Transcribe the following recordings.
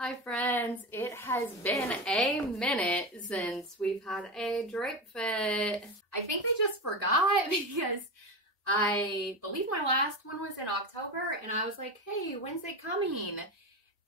Hi friends, it has been a minute since we've had a drape fit. I think they just forgot because I believe my last one was in October and I was like, hey, when's it coming?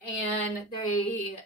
And they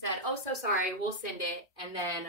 said, oh, so sorry, we'll send it. And then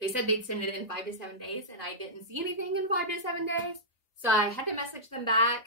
they said they'd send it in five to seven days and I didn't see anything in five to seven days. So I had to message them back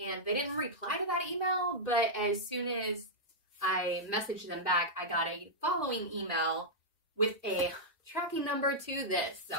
and they didn't reply to that email, but as soon as I messaged them back. I got a following email with a tracking number to this. So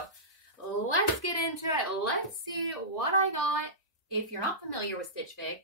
let's get into it. Let's see what I got. If you're not familiar with Stitch Fix,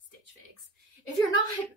Stitch Fix, if you're not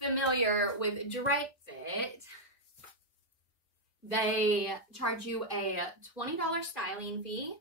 familiar with Drape Fit, they charge you a $20 styling fee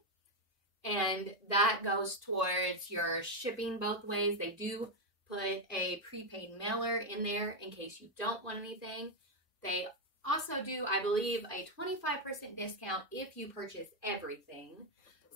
and that goes towards your shipping both ways. They do put a prepaid mailer in there in case you don't want anything. They also do, I believe, a 25% discount if you purchase everything.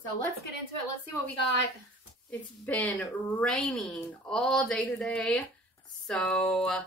So let's get into it. Let's see what we got. It's been raining all day today. So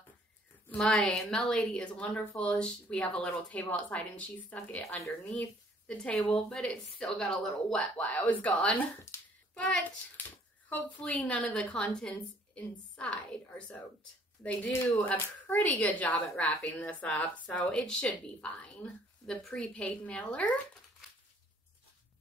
my Mel lady is wonderful. We have a little table outside and she stuck it underneath the table, but it still got a little wet while I was gone. But hopefully none of the contents inside are soaked. They do a pretty good job at wrapping this up, so it should be fine. The prepaid mailer,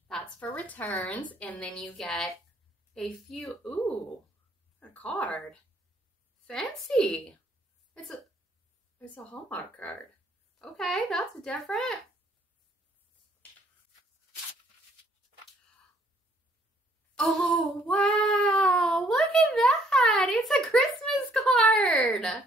that's for returns, and then you get a few, ooh, a card. Fancy. It's a, it's a Hallmark card. Okay, that's different. Oh, wow. Look at that. It's a Christmas card.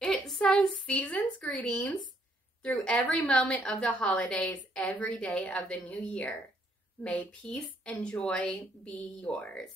It says season's greetings through every moment of the holidays, every day of the new year. May peace and joy be yours.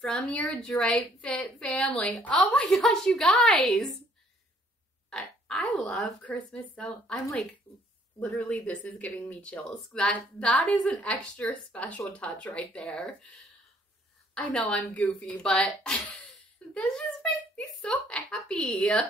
From your Drape Fit family. Oh my gosh, you guys. I, I love Christmas so I'm like literally this is giving me chills. That that is an extra special touch right there. I know I'm goofy, but this just makes me so happy.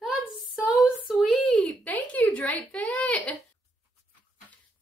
That's so sweet. Thank you, Drape Fit.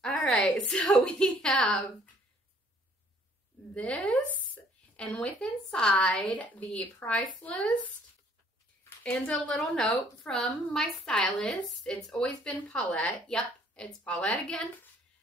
All right, so we have this, and with inside the price list and a little note from my stylist. It's always been Paulette. Yep, it's Paulette again.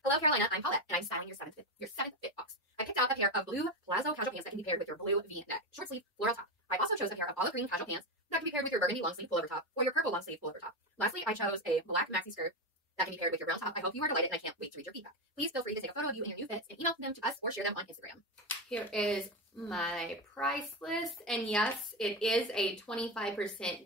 Hello, Carolina. I'm Paulette, and I'm styling your seventh fit, your seventh fit box. I picked out a pair of blue palazzo casual pants that can be paired with your blue V-neck short sleeve floral top. I also chose a pair of olive green casual pants that can be paired with your burgundy long sleeve pullover top or your purple long sleeve pullover top. Lastly, I chose a black maxi skirt that can be paired with your brown top. I hope you are delighted and I can't wait to read your feedback. Please feel free to take a photo of you in your new fits and email them to us or share them on Instagram. Here is my price list. And yes, it is a 25%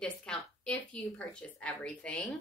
discount if you purchase everything.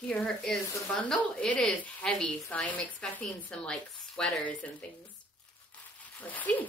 Here is the bundle. It is heavy, so I'm expecting some like sweaters and things. Let's see.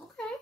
Okay.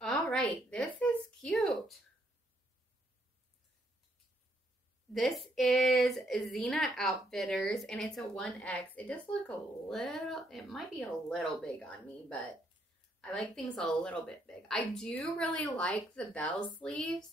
All right, this is cute. This is Xena Outfitters, and it's a 1X. It does look a little, it might be a little big on me, but I like things a little bit big. I do really like the bell sleeves.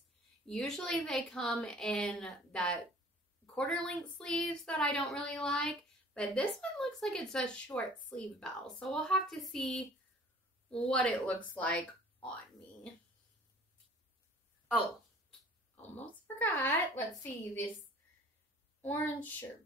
Usually they come in that quarter length sleeves that I don't really like, but this one looks like it's a short sleeve bell. So we'll have to see what it looks like on me. Oh. Let's see this orange shirt.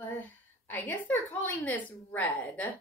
Uh, I guess they're calling this red.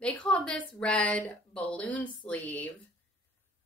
They called this red balloon sleeve.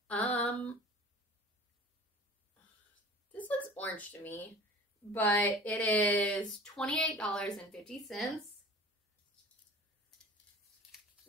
Um, this looks orange to me, but it is $28.50.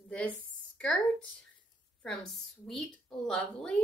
This skirt from Sweet Lovely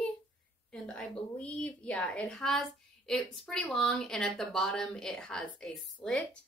and I believe, yeah, it has, it's pretty long, and at the bottom it has a slit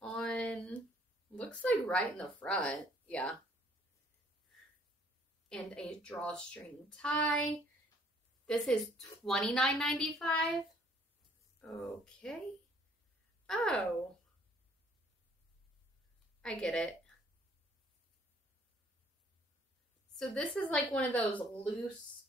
on, looks like right in the front, yeah. And a drawstring tie. This is $29.95. Okay. Oh. I get it. So this is like one of those loose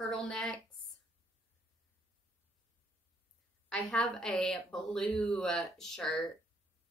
turtlenecks. I have a blue uh, shirt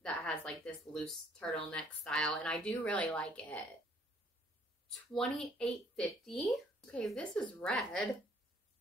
that has like this loose turtleneck style and I do really like it. 28.50. Okay, this is red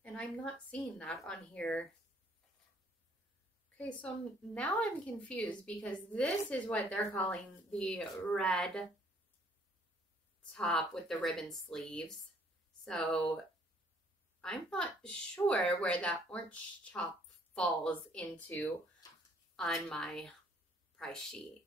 and I'm not seeing that on here. Okay, so now I'm confused because this is what they're calling the red top with the ribbon sleeves. So I'm not sure where that orange chop falls into on my price sheet.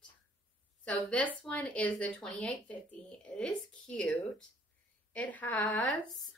So this one is the 28.50. It is cute. It has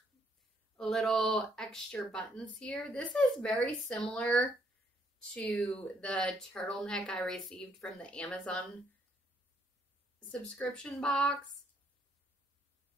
little extra buttons here. This is very similar to the turtleneck I received from the Amazon subscription box.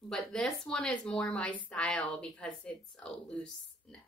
But this one is more my style because it's a loose neck.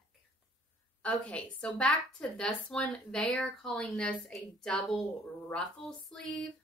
Okay, so back to this one. They are calling this a double ruffle sleeve.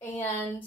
And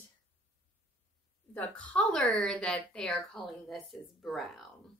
the color that they are calling this is brown,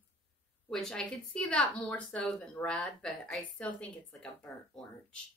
which I could see that more so than red, but I still think it's like a burnt orange.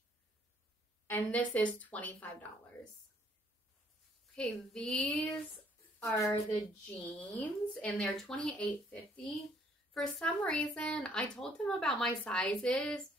And this is $25. Okay, these are the jeans and they're $28.50. For some reason, I told them about my sizes,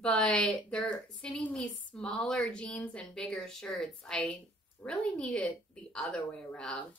but they're sending me smaller jeans and bigger shirts. I really need it the other way around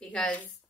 because,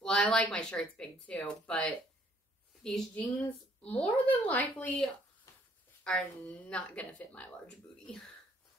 well, I like my shirts big too, but these jeans more than likely are not going to fit my large booty.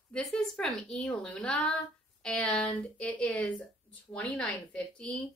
This is from E Luna and it is $29.50.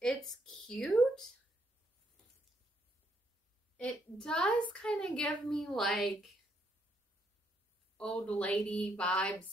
It's cute. It does kind of give me like old lady vibes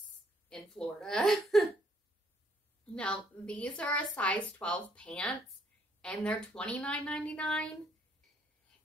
in Florida. now, these are a size 12 pants and they're $29.99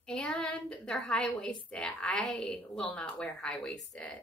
and they're high waisted. I will not wear high waisted.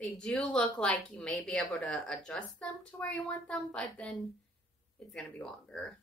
They do look like you may be able to adjust them to where you want them, but then it's going to be longer.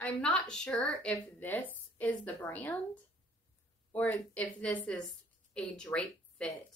I'm not sure if this is the brand or if this is a Drape Fit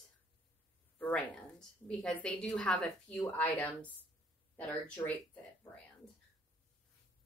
brand because they do have a few items that are Drape Fit brand.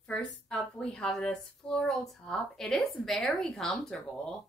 First up, we have this floral top. It is very comfortable.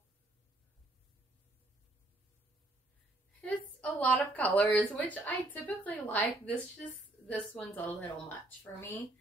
It's a lot of colors, which I typically like. This just, this one's a little much for me.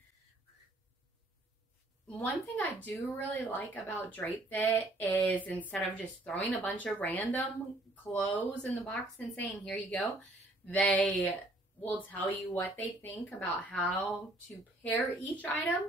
One thing I do really like about Drape Fit is instead of just throwing a bunch of random clothes in the box and saying, here you go, they will tell you what they think about how to pair each item,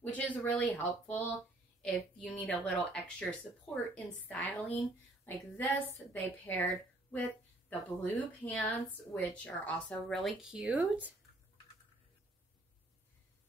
which is really helpful if you need a little extra support in styling. Like this, they paired with the blue pants, which are also really cute.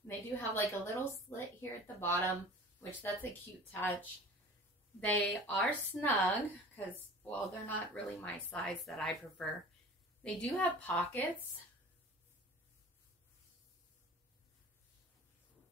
They do have like a little slit here at the bottom, which that's a cute touch. They are snug because, well, they're not really my size that I prefer. They do have pockets.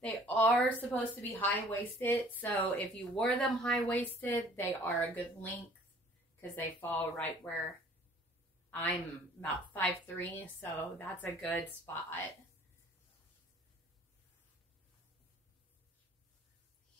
They are supposed to be high-waisted, so if you wore them high-waisted, they are a good length because they fall right where I'm about five three, so that's a good spot.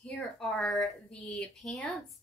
Here are the pants.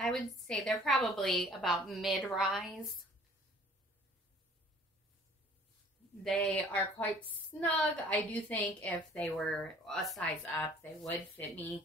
I would say they're probably about mid-rise. They are quite snug. I do think if they were a size up, they would fit me.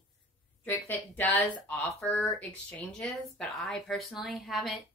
Drape Fit does offer exchanges, but I personally haven't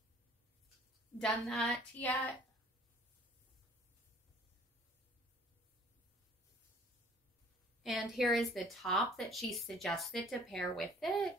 done that yet. And here is the top that she suggested to pair with it.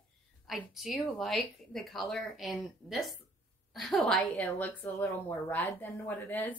I do like the color and this light, it looks a little more red than what it is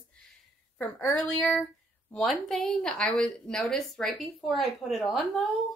from earlier. One thing I was noticed right before I put it on though,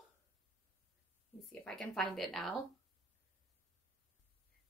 let me see if I can find it now.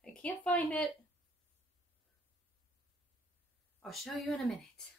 I can't find it. I'll show you in a minute.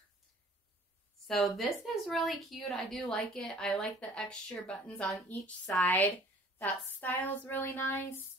So this is really cute. I do like it. I like the extra buttons on each side. That style is really nice.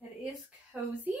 It is cozy.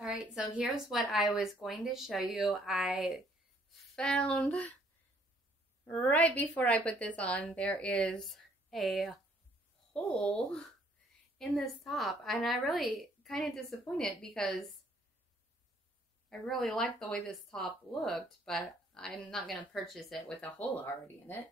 All right, so here's what I was going to show you. I found right before I put this on, there is a hole in this top. And I really kind of disappointed because I really like the way this top looked, but I'm not going to purchase it with a hole already in it.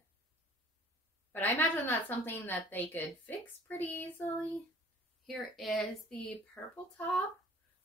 But I imagine that's something that they could fix pretty easily. Here is the purple top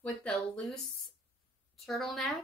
with the loose turtleneck.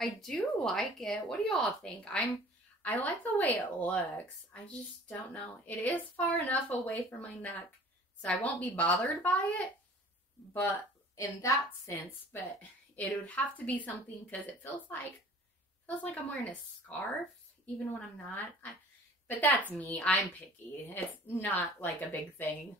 I do like it. What do y'all think? I'm I like the way it looks. I just don't know. It is far enough away from my neck so I won't be bothered by it. But in that sense, but it would have to be something because it feels like feels like I'm wearing a scarf even when I'm not. I, but that's me. I'm picky. It's not like a big thing.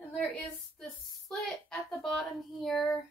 And there is the slit at the bottom here,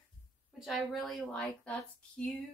which I really like. That's cute.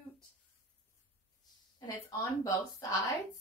And it's on both sides.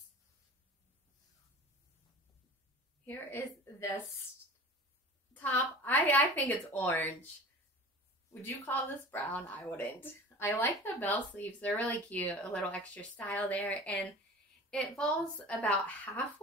Here is this top. I, I think it's orange. Would you call this brown? I wouldn't. I like the bell sleeves. They're really cute. A little extra style there. And it falls about halfway,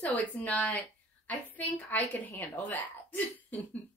so it's not... I think I could handle that. and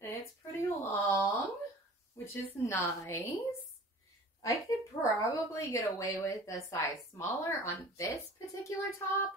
it's pretty long, which is nice. I could probably get away with a size smaller on this particular top.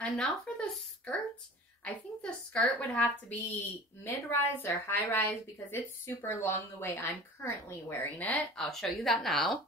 And now for the skirt. I think the skirt would have to be mid-rise or high-rise because it's super long the way I'm currently wearing it. I'll show you that now.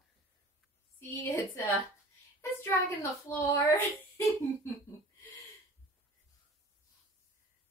See, it's uh, it's dragging the floor.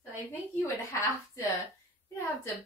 so I think you would have to, you'd have to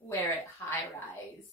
wear it high-rise.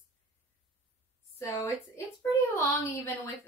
So it's it's pretty long even with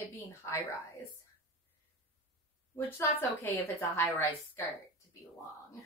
it being high-rise. Which that's okay if it's a high-rise skirt to be long.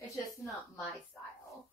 It's just not my style.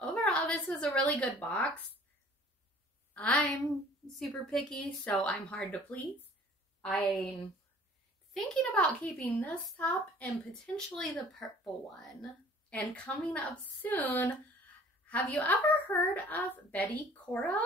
Overall, this was a really good box. I'm super picky, so I'm hard to please. I'm thinking about keeping this top and potentially the purple one. And coming up soon, have you ever heard of Betty Cora?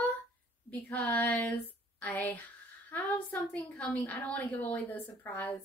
Because I have something coming. I don't want to give away the surprise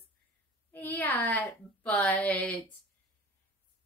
yet, but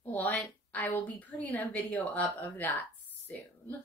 what I will be putting a video up of that soon.